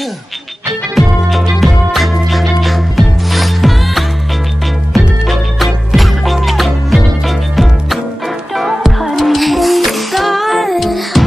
God,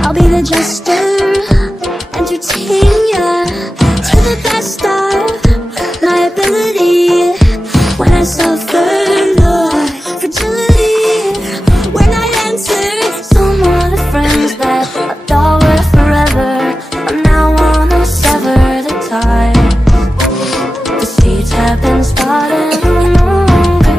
I'll be the jester, entertain.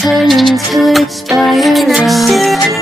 turn into expired love.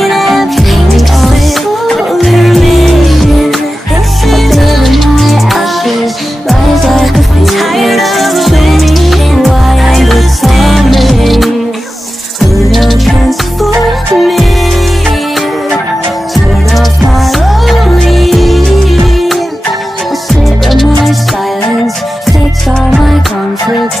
It's all my conflicts